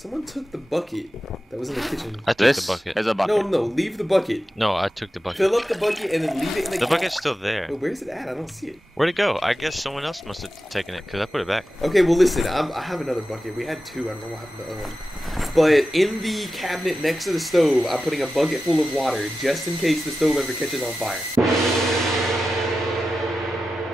Someone took the bucket that was in the kitchen. I took This the bucket. is a bucket. No, no, leave the bucket. No, I took the bucket. Fill up the bucket and then leave it in the. The ca- bucket's still there. Wait, where's it at? I don't see it. Where'd it go? I guess someone else must have taken it because I put it back. Okay, well listen, I'm, I have another bucket. We had two. I don't know what happened to the other one. But in the cabinet next to the stove, I'm putting a bucket full of water just in case the stove ever catches on fire.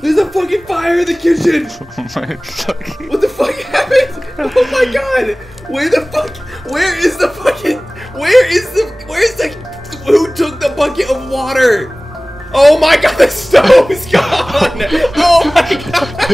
There's a fucking fire in the kitchen! Oh what the fuck happened? Oh my god! Where the fuck? Where is the fucking? Where is the? Where's the? Who took the bucket of water? Oh my god! The stove's gone! Oh my god!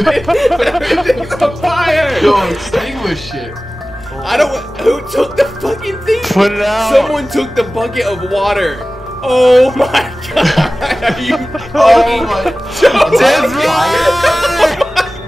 Everything's on fire! Yo, extinguish it. I don't. Who took the fucking thing? Put it out. Someone took the bucket of water. Oh my god! Are you Oh fucking oh my. joking?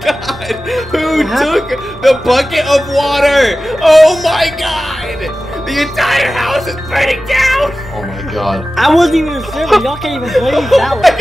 God! Who took the bucket of water? Oh my god! The entire house is burning down! Oh my god. I wasn't even a server. Y'all can't even believe oh that one.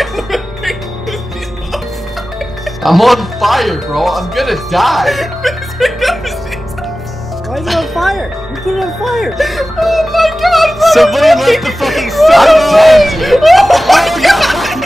I'm on fire, bro. I'm gonna die. Why is it on fire? You put it on fire. oh my god! bro. Somebody left the fucking I'm dead. Oh my god!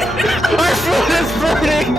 Our food is burning.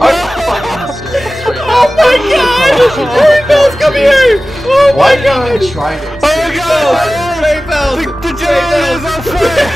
Are you fucking serious right now? Oh my god! Bells, come here! Oh Why my god! try this? Oh my god. Bells! The, the generator is on fire.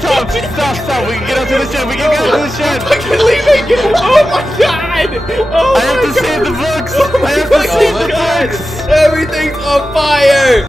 Stop, stop, stop. We can get up to the shed. We can get up to the shed. fucking leaving! Oh my god! Oh I have my to god. save the books. Oh I have my to save the books. Everything's on fire!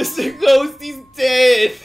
Mr. Ghost, he's dead!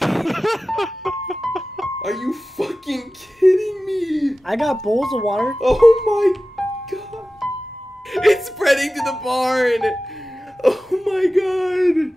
Are you fucking kidding me? I got bowls of water. Oh my god! It's spreading to the barn! Oh my god!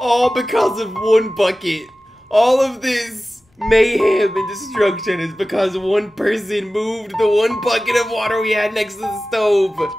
All because of one bucket. All of this mayhem and destruction is because one person moved the one bucket of water we had next to the stove.